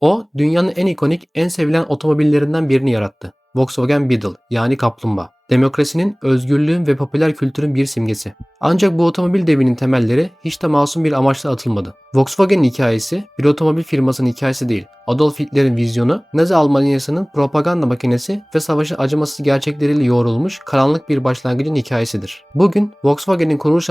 O, dünyanın en ikonik, en sevilen otomobillerinden birini yarattı. Volkswagen Beetle yani kaplumbağa. Demokrasinin, özgürlüğün ve popüler kültürün bir simgesi. Ancak bu otomobil devinin temelleri hiç de masum bir amaçla atılmadı. Volkswagen'in hikayesi bir otomobil firmasının hikayesi değil. Adolf Hitler'in vizyonu, Nazi Almanyası'nın propaganda makinesi ve savaşın acımasız gerçekleriyle yoğrulmuş karanlık bir başlangıcın hikayesidir. Bugün Volkswagen'in kuruluş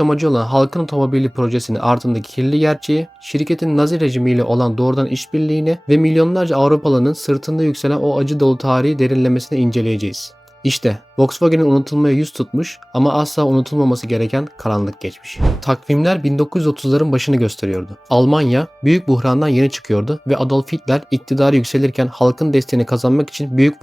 amacı olan halkın otomobili projesinin ardındaki kirli gerçeği, şirketin Nazi rejimiyle olan doğrudan işbirliğini ve milyonlarca Avrupalı'nın sırtında yükselen o acı dolu tarihi derinlemesine inceleyeceğiz. İşte Volkswagen'in unutulmaya yüz tutmuş ama asla unutulmaması gereken karanlık geçmiş. Takvimler 1930'ların başını gösteriyordu. Almanya büyük buhrandan yeni çıkıyordu ve Adolf Hitler iktidarı yükselirken halkın desteğini kazanmak için büyük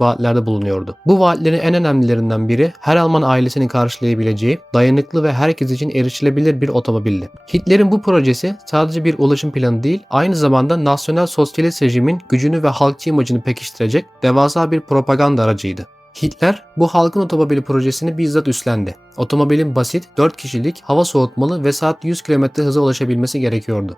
vaatlerde bulunuyordu. Bu vaatlerin en önemlilerinden biri her Alman ailesinin karşılayabileceği dayanıklı ve herkes için erişilebilir bir otomobildi. Hitler'in bu projesi sadece bir ulaşım planı değil, aynı zamanda nasyonel sosyalist rejimin gücünü ve halkçı imajını pekiştirecek devasa bir propaganda aracıydı. Hitler bu halkın otomobili projesini bizzat üstlendi. Otomobilin basit, 4 kişilik, hava soğutmalı ve saat 100 km hıza ulaşabilmesi gerekiyordu.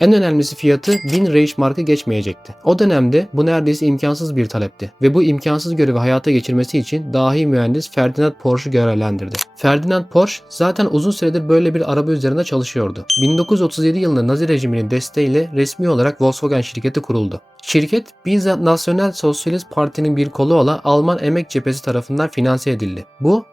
En önemlisi fiyatı 1000 Reichsmark'ı geçmeyecekti. O dönemde bu neredeyse imkansız bir talepti ve bu imkansız görevi hayata geçirmesi için dahi mühendis Ferdinand Porsche'u görevlendirdi. Ferdinand Porsche zaten uzun süredir böyle bir araba üzerinde çalışıyordu. 1937 yılında Nazi rejiminin desteğiyle resmi olarak Volkswagen şirketi kuruldu. Şirket bizzat Nasyonel Sosyalist Parti'nin bir kolu olan Alman Emek Cephesi tarafından finanse edildi. Bu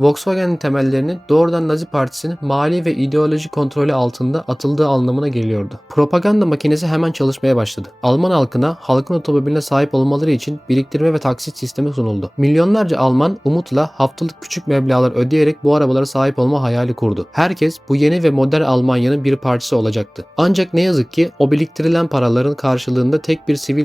Volkswagen'in temellerinin doğrudan Nazi Partisi'nin mali ve ideolojik kontrolü altında atıldığı anlamına geliyordu. Propaganda makinesi hemen çalışmaya başladı. Alman halkına halkın otomobiline sahip olmaları için biriktirme ve taksit sistemi sunuldu. Milyonlarca Alman umutla haftalık küçük meblağlar ödeyerek bu arabalara sahip olma hayali kurdu. Herkes bu yeni ve modern Almanya'nın bir parçası olacaktı. Ancak ne yazık ki o biriktirilen paraların karşılığında tek bir sivil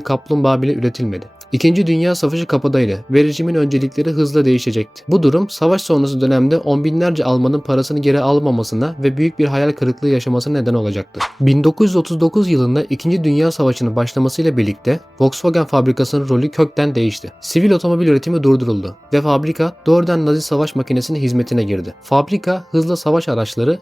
kaplumbağa bile üretilmedi. İkinci Dünya Savaşı kapıdaydı ve rejimin öncelikleri hızla değişecekti. Bu durum savaş sonrası dönemde on binlerce Almanın parasını geri almamasına ve büyük bir hayal kırıklığı yaşamasına neden olacaktı. 1939 yılında İkinci Dünya Savaşı'nın başlamasıyla birlikte Volkswagen fabrikasının rolü kökten değişti. Sivil otomobil üretimi durduruldu ve fabrika doğrudan Nazi savaş makinesinin hizmetine girdi. Fabrika hızlı savaş araçları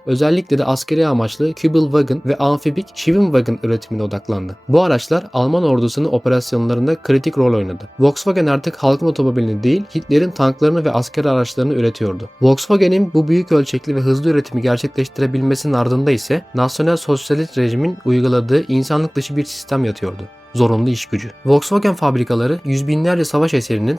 özellikle de askeri amaçlı Kübelwagen ve amfibik Schwimmwagen üretimine odaklandı. Bu araçlar Alman ordusunun operasyonlarında kritik rol oynadı. Volkswagen artık halkın otomobilini değil Hitler'in tanklarını ve askeri araçlarını üretiyordu. Volkswagen'in bu büyük ölçekli ve hızlı üretimi gerçekleştirebilmesinin ardında ise Nasyonel Sosyalist rejimin uyguladığı insanlık dışı bir sistem yatıyordu zorunlu iş gücü. Volkswagen fabrikaları yüz binlerce savaş eserinin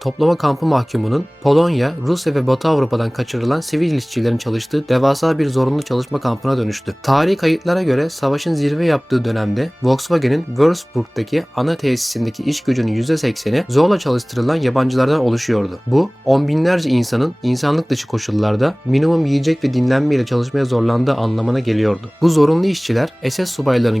toplama kampı mahkumunun Polonya, Rusya ve Batı Avrupa'dan kaçırılan sivil işçilerin çalıştığı devasa bir zorunlu çalışma kampına dönüştü. Tarihi kayıtlara göre savaşın zirve yaptığı dönemde Volkswagen'in Würzburg'daki ana tesisindeki iş gücünün %80'i zorla çalıştırılan yabancılardan oluşuyordu. Bu on binlerce insanın insanlık dışı koşullarda minimum yiyecek ve dinlenmeyle çalışmaya zorlandığı anlamına geliyordu. Bu zorunlu işçiler SS subaylarının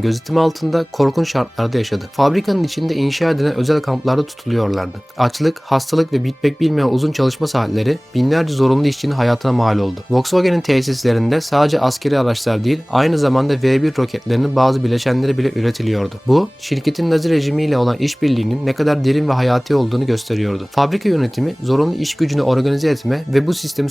gözetimi altında korkunç şartlarda yaşadı. Fabrikanın içinde inşa edilen özel kamplarda tutuluyorlardı. Açlık, hastalık ve bitmek bilmeyen uzun çalışma saatleri binlerce zorunlu işçinin hayatına mal oldu. Volkswagen'in tesislerinde sadece askeri araçlar değil, aynı zamanda V1 roketlerinin bazı bileşenleri bile üretiliyordu. Bu, şirketin Nazi rejimiyle olan işbirliğinin ne kadar derin ve hayati olduğunu gösteriyordu. Fabrika yönetimi zorunlu iş gücünü organize etme ve bu sistemi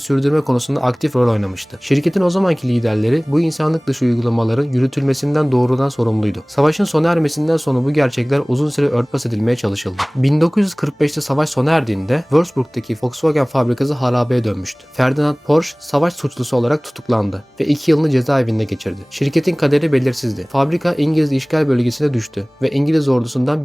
sürdürme konusunda aktif rol oynamıştı. Şirketin o zamanki liderleri bu insanlık dışı uygulamaların yürütülmesinden doğrudan sorumluydu. Savaşın sona ermesinden sonra bu gerçekler uzun süre örtbas edilmeye çalışıldı. 1945'te savaş sona erdiğinde Würzburg'daki Volkswagen fabrikası harabeye dönmüştü. Ferdinand Porsche savaş suçlusu olarak tutuklandı ve 2 yılını cezaevinde geçirdi. Şirketin kaderi belirsizdi. Fabrika İngiliz işgal bölgesine düştü ve İngiliz ordusundan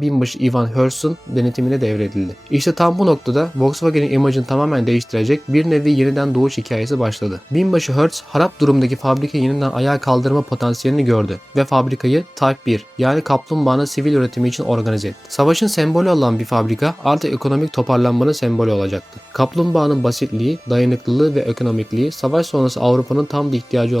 binbaşı Ivan Hurst'un denetimine devredildi. İşte tam bu noktada Volkswagen'in imajını tamamen değiştirecek bir nevi yeniden doğuş hikayesi başladı. Binbaşı Hertz harap durumdaki fabrikayı yeniden ayağa kaldırma potansiyelini gördü ve fabrikayı Type 1 yani kaplumbağanın sivil üretimi için organize etti. Savaşın sembolü olan bir fabrika artık ekonomik toparlanmanın sembolü olacaktı. Kaplumbağanın basitliği, dayanıklılığı ve ekonomikliği savaş sonrası Avrupa'nın tam da ihtiyacı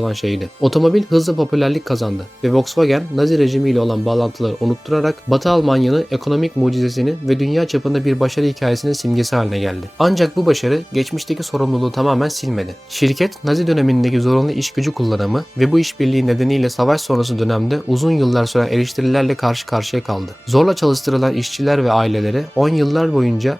olan şeydi. Otomobil hızlı popülerlik kazandı ve Volkswagen Nazi rejimiyle olan bağlantıları unutturarak Batı Almanya'nın ekonomik mucizesinin ve dünya çapında bir başarı hikayesinin simgesi haline geldi. Ancak bu başarı geçmişteki sorumluluğu tamamen silmedi. Şirket Nazi dönemindeki zorunlu iş gücü kullanımı ve bu işbirliği nedeniyle savaş sonrası dönemde uzun yıllar süren eleştirilerle karşı karşıya kaldı. Zorla çalıştırılan işçiler ve aileleri 10 yıllar boyunca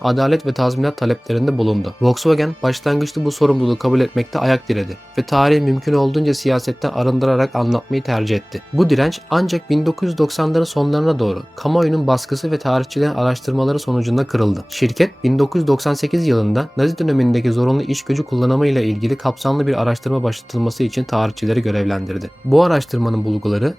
adalet ve tazminat taleplerinde bulundu. Volkswagen başlangıçta bu sorumluluğu kabul etmekte ayak diredi ve tarihi mümkün olduğunca siyasetten arındırarak anlatmayı tercih etti. Bu direnç ancak 1990'ların sonlarına doğru kamuoyunun baskısı ve tarihçilerin araştırmaları sonucunda kırıldı. Şirket 1998 yılında Nazi dönemindeki zorunlu iş gücü kullanımıyla ilgili kapsamlı bir araştırma başlatılması için tarihçileri görevlendirdi. Bu araştırmanın bulguları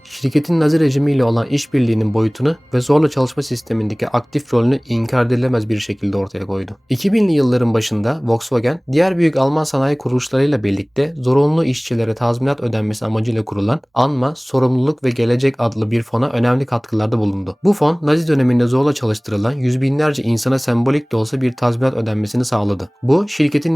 şirketin Nazi rejimiyle olan işbirliğinin boyutunu ve zorla çalışma sistemindeki aktif rolünü inkar edilemez bir şekilde ortaya koydu. 2000'li yılların başında Volkswagen diğer büyük Alman sanayi kuruluşlarıyla birlikte zorunlu işçilere tazminat ödenmesi amacıyla kurulan Anma, Sorumluluk ve Gelecek adlı bir fona önemli katkılarda bulundu. Bu fon Nazi döneminde zorla çalıştırılan yüz binlerce insana sembolik de olsa bir tazminat ödenmesini sağladı. Bu şirketin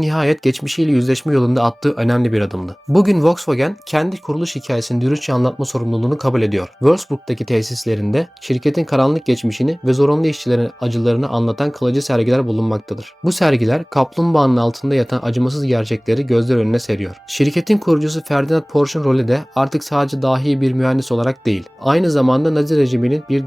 nihayet geçmişiyle yüzleşme yolunda attığı önemli bir adımdı. Bugün Volkswagen kendi kuruluş hikayesini dürüstçe anlatma sorumluluğunu kabul ediyor. Wolfsburg'daki tesislerinde şirketin karanlık geçmişini ve zorunlu işçilerin acılarını anlatan kalıcı sergiler bulunmaktadır. Bu sergiler kaplumbağanın altında yatan acımasız gerçekleri gözler önüne seriyor. Şirketin kurucusu Ferdinand Porsche'un rolü de artık sadece dahi bir mühendis olarak değil, aynı zamanda Nazi rejiminin bir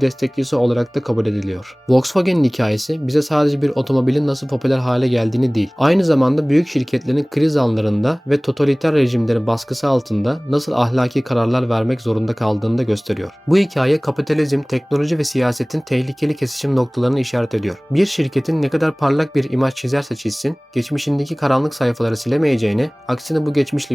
destekçisi olarak da kabul ediliyor. Volkswagen'in hikayesi bize sadece bir otomobilin nasıl popüler hale geldiğini değil, aynı zamanda büyük şirketlerin kriz anlarında ve totaliter rejimlerin baskısı altında nasıl ahlaki kararlar vermek zorunda kaldığını da gösteriyor. Bu hikaye kapitalizm, teknoloji ve siyasetin tehlikeli kesişim noktalarını işaret ediyor. Bir şirketin ne kadar parlak bir imaj çizerse çizsin, geçmişindeki karanlık sayfaları silemeyeceğini, aksine bu geçmişle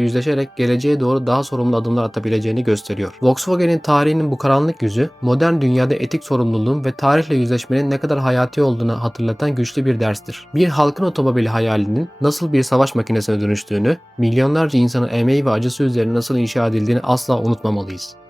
yüzleşerek geleceğe doğru daha sorumlu adımlar atabileceğini gösteriyor. Volkswagen'in tarihinin bu karanlık yüzü, modern dünyada etik sorumluluğun ve tarihle yüzleşmenin ne kadar hayati olduğunu hatırlatan güçlü bir derstir. Bir halkın otomobili hayalinin nasıl bir savaş makinesine dönüştüğünü, milyonlarca insanın emeği ve acısı üzerine nasıl inşa edildiğini asla unutmamalıyız.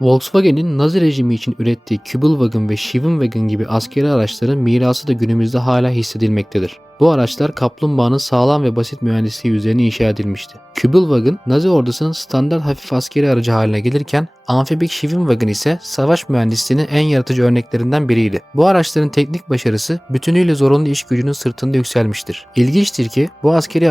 Volkswagen'in Nazi rejimi için ürettiği Kübelwagen ve Schievenwagen gibi askeri araçların mirası da günümüzde hala hissedilmektedir. Bu araçlar kaplumbağanın sağlam ve basit mühendisliği üzerine inşa edilmişti. Kübelwagen, Nazi ordusunun standart hafif askeri aracı haline gelirken amfibik Schievenwagen ise savaş mühendisliğinin en yaratıcı örneklerinden biriydi. Bu araçların teknik başarısı bütünüyle zorunlu iş gücünün sırtında yükselmiştir. İlginçtir ki bu askeri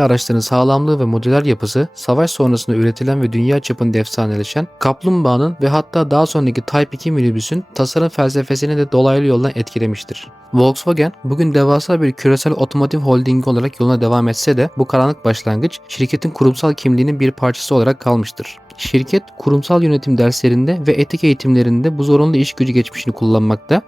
araçların sağlamlığı ve modüler yapısı savaş sonrasında üretilen ve dünya çapında efsaneleşen kaplumbağanın ve hatta daha sonraki Type 2 minibüsün tasarım felsefesini de dolaylı yoldan etkilemiştir. Volkswagen bugün devasa bir küresel otomotiv holdingi olarak yoluna devam etse de bu karanlık başlangıç şirketin kurumsal kimliğinin bir parçası olarak kalmıştır. Şirket kurumsal yönetim derslerinde ve etik eğitimlerinde bu zorunlu iş gücü geçmişini kullanmakta,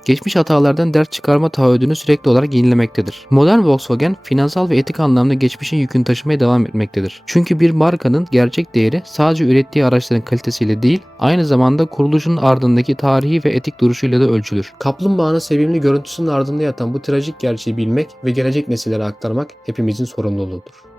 geçmiş hatalardan ders çıkarma taahhüdünü sürekli olarak yenilemektedir. Modern Volkswagen finansal ve etik anlamda geçmişin yükünü taşımaya devam etmektedir. Çünkü bir markanın gerçek değeri sadece ürettiği araçların kalitesiyle değil, aynı zamanda kuruluşun ardındaki tarihi ve etik duruşuyla da ölçülür. Kaplumbağanın sevimli görüntüsünün ardında yatan bu trajik gerçeği bilmek ve gelecek nesillere aktarmak hepimizin sorumluluğudur.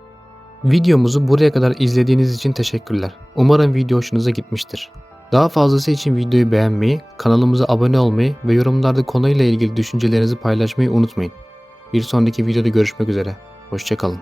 Videomuzu buraya kadar izlediğiniz için teşekkürler. Umarım video hoşunuza gitmiştir. Daha fazlası için videoyu beğenmeyi, kanalımıza abone olmayı ve yorumlarda konuyla ilgili düşüncelerinizi paylaşmayı unutmayın. Bir sonraki videoda görüşmek üzere. Hoşçakalın.